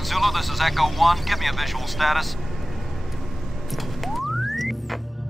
Zulu, this is Echo 1. Give me a visual status.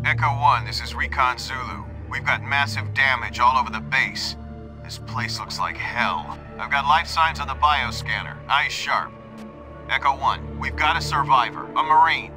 Echo 1, this is Recon Zulu. We've got massive damage all over the base. This place looks like hell. I've got life signs on the bioscanner. Eyes sharp. Echo 1, we've got a survivor, a Marine.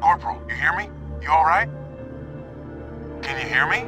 Corporal, you hear me? You alright? Can you hear me?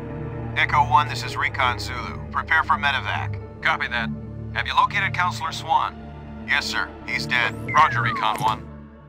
Echo 1, this is Recon Zulu. Prepare for medevac. Copy that. Have you located Counselor Swann? Yes, sir. He's dead. Roger, Recon 1.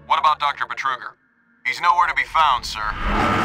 What about Dr. Betruger? He's nowhere to be found, sir.